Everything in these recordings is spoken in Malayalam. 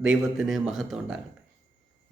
ദൈവത്തിന് മഹത്വം ഉണ്ടാകട്ടെ.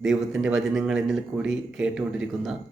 ദൈവത്തിന്റെ വചനങ്ങൾ എന്നിൽ കൂടി കേട്ടുകൊണ്ടിരിക്കുന്ന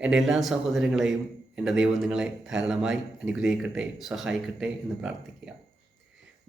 എന്റെ എല്ലാ സഹോദരങ്ങളെയും എന്റെ ദൈവം നിങ്ങളെ ധാരാളമായി അനുഗ്രഹിക്കട്ടെ സഹായിക്കട്ടെ എന്ന് പ്രാർത്ഥിക്കുക.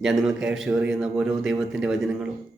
ഞാൻ നിങ്ങൾക്കായി ഷെയർ ചെയ്യുന്ന ഓരോ ദൈവത്തിന്റെ വചനങ്ങളും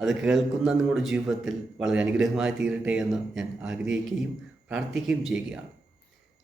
അത് കേൾക്കുന്ന നിങ്ങളുടെ ജീവിതത്തിൽ വളരെ അനുഗ്രഹമായി തീരട്ടെ എന്ന് ഞാൻ ആഗ്രഹിക്കുകയും പ്രാർത്ഥിക്കുകയും ചെയ്യുകയാണ്.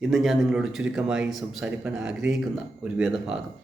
ഇന്ന് ഞാൻ നിങ്ങളോട് ചുരുക്കമായി സംസാരിക്കാൻ ആഗ്രഹിക്കുന്ന ഒരു വേദഭാഗം.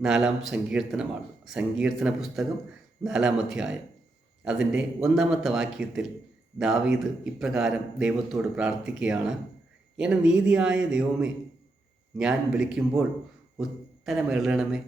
നാലാം സങ്കീർത്തനമാണ്. സങ്കീർത്തന പുസ്തകം നാലാം അധ്യായം അതിന്റെ ഒന്നാമത്തെ വാക്യത്തിൽ ദാവീദ് ഇപ്രകാരം ദൈവത്തോട് പ്രാർത്ഥിക്കുകയാണ് എന്നെ നീതിയായ ദൈവമേ ഞാൻ വിളിക്കുമ്പോൾ ഉത്തരമേളണമേ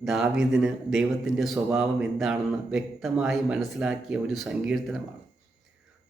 ദാവീദിന് ദൈവത്തിന്റെ സ്വഭാവം എന്താണെന്ന് വ്യക്തമായി മനസ്സിലാക്കിയ ഒരു സങ്കീർത്തനമാണ്.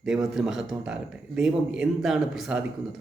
ദൈവത്തിന് മഹത്വം ഉണ്ടാകട്ടെ. ദൈവം എന്താണ് പ്രസാദിക്കുന്നത്?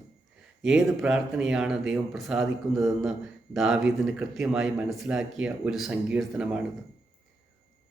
ഏത് പ്രാർത്ഥനയാണ് ദൈവം പ്രസാദിക്കുന്നതെന്ന് ദാവീദിന് കൃത്യമായി മനസ്സിലാക്കിയ ഒരു സങ്കീർത്തനമാണിത്.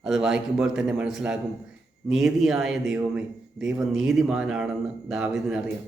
അത് വായിക്കുമ്പോൾ തന്നെ മനസ്സിലാകും നീതിയായ ദൈവമേ ദൈവം നീതിമാനാണെന്ന് ദാവീദിനറിയാം.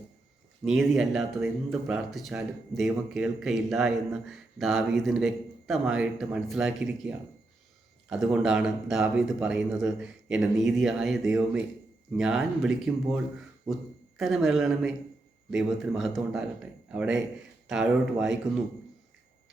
നീതിയല്ലാത്തത് എന്ത് പ്രാർത്ഥിച്ചാലും ദൈവം കേൾക്കയില്ല എന്ന് ദാവീദിന് വ്യക്തമായിട്ട് മനസ്സിലാക്കിയിരിക്കുകയാണ്. അതുകൊണ്ടാണ് ദാവീദ് പറയുന്നത് എന്റെ നീതിയായ ദൈവമേ ഞാൻ വിളിക്കുമ്പോൾ ഉത്തരമെല്ലണമേ ദൈവത്തിന് മഹത്വം ഉണ്ടാകട്ടെ. അവിടെ താഴോട്ട് വായിക്കുന്നു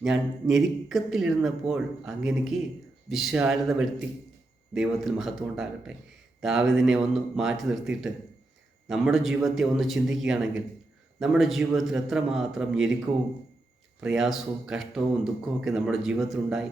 ഞാൻ ഞെരുക്കത്തിലിരുന്നപ്പോൾ അങ്ങനെ വിശാലത വരുത്തി. ദൈവത്തിന് മഹത്വം ഉണ്ടാകട്ടെ. ദാവിദിനെ ഒന്ന് മാറ്റി നിർത്തിയിട്ട് നമ്മുടെ ജീവിതത്തെ ഒന്ന് ചിന്തിക്കുകയാണെങ്കിൽ നമ്മുടെ ജീവിതത്തിൽ എത്രമാത്രം ഞെരുക്കവും പ്രയാസവും കഷ്ടവും ദുഃഖവും നമ്മുടെ ജീവിതത്തിലുണ്ടായി.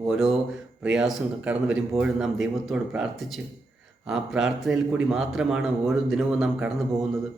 ഓരോ പ്രയാസം കടന്നു വരുമ്പോഴും നാം ദൈവത്തോട് പ്രാർത്ഥിച്ച് ആ പ്രാർത്ഥനയിൽ കൂടി മാത്രമാണ് ഓരോ ദിനവും നാം കടന്നു പോകുന്നത്.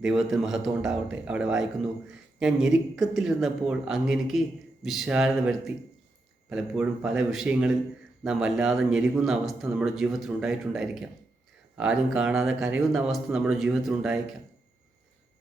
ദൈവത്തിന് മഹത്വം ഉണ്ടാവട്ടെ. അവിടെ വായിക്കുന്നു ഞാൻ ഞെരുക്കത്തിലിരുന്നപ്പോൾ അങ്ങനെ വിശാലത വരുത്തി. പലപ്പോഴും പല വിഷയങ്ങളിൽ നാം വല്ലാതെ ഞെരുങ്ങുന്ന അവസ്ഥ നമ്മുടെ ജീവിതത്തിൽ ഉണ്ടായിട്ടുണ്ടായിരിക്കാം ആരും കാണാതെ കരയുന്ന അവസ്ഥ നമ്മുടെ ജീവിതത്തിൽ ഉണ്ടായിരിക്കാം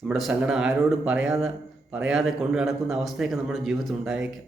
നമ്മുടെ സങ്കടം ആരോടും പറയാതെ പറയാതെ കൊണ്ടു നടക്കുന്ന അവസ്ഥയൊക്കെ നമ്മുടെ ജീവിതത്തിൽ ഉണ്ടായേക്കാം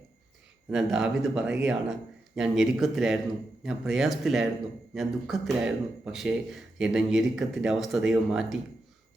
എന്നാൽ ദാവിദ് പറയുകയാണ് ഞാൻ ഞെരുക്കത്തിലായിരുന്നു ഞാൻ പ്രയാസത്തിലായിരുന്നു ഞാൻ ദുഃഖത്തിലായിരുന്നു പക്ഷേ എന്റെ ഞെരുക്കത്തിന്റെ അവസ്ഥ ദൈവം മാറ്റി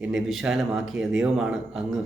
എന്നെ വിശാലമാക്കിയ ദൈവമാണ് അങ്ങ്.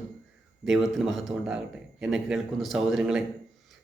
ദൈവത്തിന് മഹത്വം ഉണ്ടാകട്ടെ. എന്നെ കേൾക്കുന്ന സഹോദരങ്ങളെ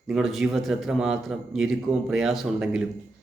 നിങ്ങളുടെ ജീവിതത്തിൽ എത്രമാത്രം ഞെരുക്കവും പ്രയാസവും ഉണ്ടെങ്കിലും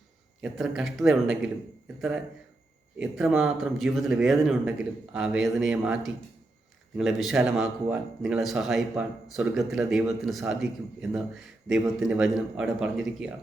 എത്ര കഷ്ടതയുണ്ടെങ്കിലും എത്ര എത്രമാത്രം ജീവിതത്തിൽ വേദന ഉണ്ടെങ്കിലും ആ വേദനയെ മാറ്റി നിങ്ങളെ വിശാലമാക്കുവാൻ നിങ്ങളെ സഹായിപ്പാൻ സ്വർഗത്തിലെ ദൈവത്തിന് സാധിക്കും എന്ന് ദൈവത്തിന്റെ വചനം അവിടെ പറഞ്ഞിരിക്കുകയാണ്.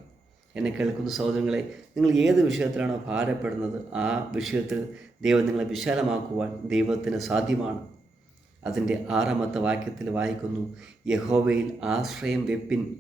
എന്നെ കേൾക്കുന്ന സഹോദരങ്ങളെ നിങ്ങൾ ഏത് വിഷയത്തിലാണോ ഭാരപ്പെടുന്നത് ആ വിഷയത്തിൽ ദൈവം നിങ്ങളെ വിശാലമാക്കുവാൻ ദൈവത്തിന് സാധ്യമാണ്. അതിന്റെ ആറാമത്തെ വാക്യത്തിൽ വായിക്കുന്നു യഹോവയിൽ ആശ്രയം വെപ്പിൻ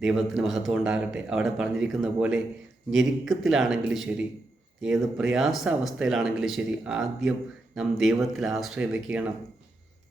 ദൈവത്തിന് മഹത്വം ഉണ്ടാകട്ടെ. അവിടെ പറഞ്ഞിരിക്കുന്ന പോലെ ഞെരുക്കത്തിലാണെങ്കിലും ശരി. ഏത് പ്രയാസ അവസ്ഥയിലാണെങ്കിലും ശരി. ആദ്യം നാം ദൈവത്തിൽ ആശ്രയം വയ്ക്കണം.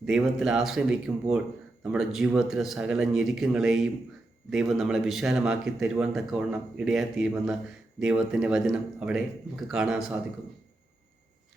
ദൈവത്തിൽ ആശ്രയം വയ്ക്കുമ്പോൾ നമ്മുടെ ജീവിതത്തിലെ സകല ഞെരുക്കങ്ങളെയും ദൈവം നമ്മളെ വിശാലമാക്കി തരുവാൻ തക്കവണ്ണം ഇടയായിത്തീരുമെന്ന് ദൈവത്തിന്റെ വചനം അവിടെ നമുക്ക് കാണാൻ സാധിക്കുന്നു.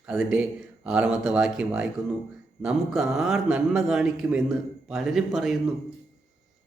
അതിന്റെ ആറാമത്തെ വാക്യം വായിക്കുന്നു. നമുക്ക് ആർ നന്മ കാണിക്കുമെന്ന് പലരും പറയുന്നു.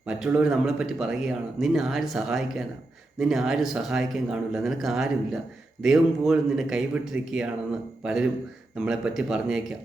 മറ്റുള്ളവർ നമ്മളെപ്പറ്റി പറയുകയാണ്. നിന്നെ ആര് സഹായിക്കാനാണ് നിന്നെ ആരും സഹായിക്കാൻ കാണില്ല. നിനക്ക് ആരുമില്ല ദൈവം പോലും നിന്നെ കൈവിട്ടിരിക്കുകയാണെന്ന് പലരും നമ്മളെപ്പറ്റി പറഞ്ഞേക്കാം.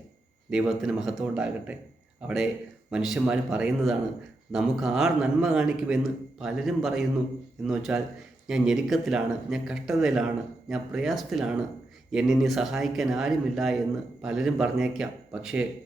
ദൈവത്തിന് മഹത്വം ഉണ്ടാകട്ടെ. അവിടെ മനുഷ്യന്മാർ പറയുന്നതാണ് നമുക്ക് ആർ നന്മ കാണിക്കുമെന്ന് പലരും പറയുന്നു. എന്ന് വെച്ചാൽ ഞാൻ ഞെരുക്കത്തിലാണ് ഞാൻ കഷ്ടതയിലാണ് ഞാൻ പ്രയാസത്തിലാണ് എന്നെ ഇനി സഹായിക്കാൻ ആരുമില്ല എന്ന് പലരും പറഞ്ഞേക്കാം. പക്ഷേ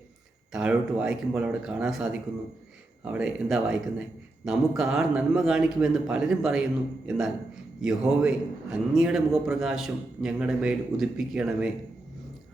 താഴോട്ട് വായിക്കുമ്പോൾ അവിടെ കാണാൻ സാധിക്കുന്നു. അവിടെ എന്താ വായിക്കുന്നത് നമുക്ക് ആർ നന്മ കാണിക്കുമെന്ന് പലരും പറയുന്നു. എന്നാൽ യഹോവെ അങ്ങയുടെ മുഖപ്രകാശം ഞങ്ങളുടെ മേൽ ഉദിപ്പിക്കണമേ.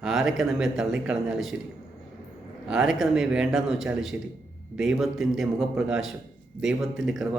ആരൊക്കെ നമ്മെ തള്ളിക്കളഞ്ഞാലും ശരി? ആരൊക്കെ നമ്മെ വേണ്ടെന്ന് വെച്ചാലും ശരി? ദൈവത്തിന്റെ മുഖപ്രകാശം ദൈവത്തിന്റെ കൃപ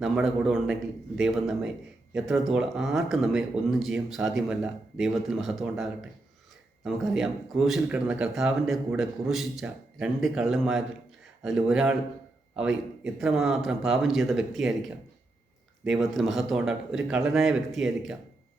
നമ്മുടെ കൂടെ ഉണ്ടെങ്കിൽ ദൈവം നമ്മെ എത്രത്തോളം ആർക്കും നമ്മെ ഒന്നും ചെയ്യാൻ സാധ്യമല്ല. ദൈവത്തിന് മഹത്വം ഉണ്ടാകട്ടെ. നമുക്കറിയാം ക്രൂശിൽ കിടന്ന കർത്താവിന്റെ കൂടെ ക്രൂശിച്ച രണ്ട് കള്ളന്മാരിൽ അതിൽ ഒരാൾ അവ എത്രമാത്രം പാപം ചെയ്ത വ്യക്തിയായിരിക്കാം. ദൈവത്തിന് മഹത്വം ഉണ്ടാകട്ടെ. ഒരു കള്ളനായ വ്യക്തിയായിരിക്കാം.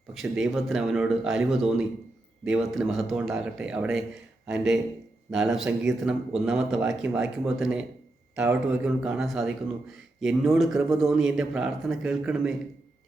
പക്ഷെ ദൈവത്തിന് അവനോട് അലിവ് തോന്നി. ദൈവത്തിന് മഹത്വം ഉണ്ടാകട്ടെ. അവിടെ അതിന്റെ നാലാം സങ്കീർത്തനം ഒന്നാമത്തെ വാക്യം വായിക്കുമ്പോൾ തന്നെ താഴോട്ട് വായിക്കുമ്പോൾ കാണാൻ സാധിക്കുന്നു. എന്നോട് കൃപ തോന്നി എന്റെ പ്രാർത്ഥന കേൾക്കണമേ.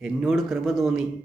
എന്നോട് കൃപ തോന്നി.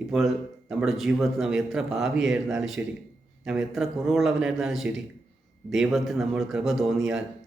ഇപ്പോൾ നമ്മുടെ ജീവിതത്തിൽ നാം എത്ര പാവിയായിരുന്നാലും ശരി. നാം എത്ര കുറവുള്ളവനായിരുന്നാലും ശരി. ദൈവത്തിന് നമ്മൾ കൃപ തോന്നിയാൽ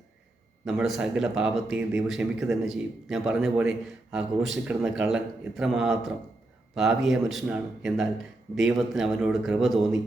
നമ്മുടെ സകല പാപത്തെയും ദൈവം ക്ഷമിക്കുക തന്നെ ചെയ്യും. ഞാൻ പറഞ്ഞ പോലെ ആ ക്രൂശിൽ കിടന്ന കള്ളൻ എത്രമാത്രം പാപിയായ മനുഷ്യനാണ് എന്നാൽ ദൈവത്തിന് അവനോട് കൃപ തോന്നി.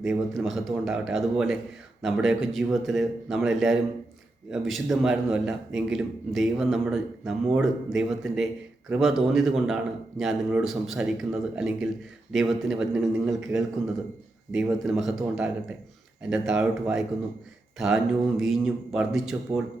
ദൈവത്തിന് മഹത്വം ഉണ്ടാവട്ടെ. അതുപോലെ നമ്മുടെയൊക്കെ ജീവിതത്തിൽ നമ്മളെല്ലാവരും വിശുദ്ധന്മാരൊന്നുമല്ല എങ്കിലും ദൈവം നമ്മുടെ നമ്മോട് ദൈവത്തിന്റെ കൃപ തോന്നിയത് കൊണ്ടാണ് ഞാൻ നിങ്ങളോട് സംസാരിക്കുന്നത് അല്ലെങ്കിൽ ദൈവത്തിന്റെ വചനങ്ങൾ നിങ്ങൾ കേൾക്കുന്നത്. ദൈവത്തിന് മഹത്വം ഉണ്ടാകട്ടെ. എന്റെ താഴോട്ട് വായിക്കുന്നു. ധാന്യവും വീഞ്ഞും വർദ്ധിച്ചപ്പോൾ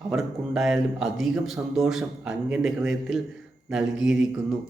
അവർക്കുണ്ടായാലും അധികം സന്തോഷം അങ്ങന്റെ ഹൃദയത്തിൽ നൽകിയിരിക്കുന്നു.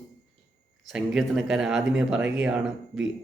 സങ്കീർത്തനക്കാരൻ ആദ്യമേ പറയുകയാണ്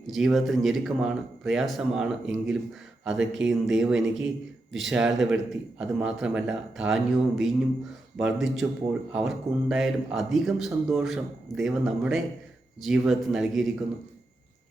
ജീവിതത്തിൽ ഞെരുക്കമാണ് പ്രയാസമാണ് എങ്കിലും അതൊക്കെയും ദൈവം എനിക്ക് വിശാലതപ്പെടുത്തി. അതുമാത്രമല്ല ധാന്യവും വീഞ്ഞും വർദ്ധിച്ചപ്പോൾ അവർക്കുണ്ടായാലും അധികം സന്തോഷം ദൈവം നമ്മുടെ ജീവിതത്തിൽ നൽകിയിരിക്കുന്നു.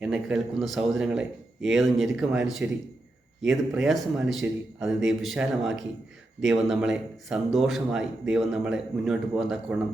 എന്നെ കേൾക്കുന്ന സഹോദരങ്ങളെ ഏത് ഞെരുക്കമായാലും ശരി ഏത് പ്രയാസമായാലും ശരി അതിനെ ദൈവം വിശാലമാക്കി. ദൈവം നമ്മളെ സന്തോഷമായി ദൈവം നമ്മളെ മുന്നോട്ട് പോകാൻ തക്കവണ്ണം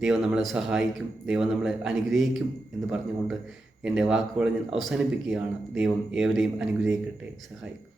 ദൈവം നമ്മളെ സഹായിക്കും ദൈവം നമ്മളെ അനുഗ്രഹിക്കും എന്ന് പറഞ്ഞുകൊണ്ട് എന്റെ വാക്കുകൾ ഞാൻ അവസാനിപ്പിക്കുകയാണ്. ദൈവം ഏവരെയും അനുഗ്രഹിക്കട്ടെ സഹായിക്കും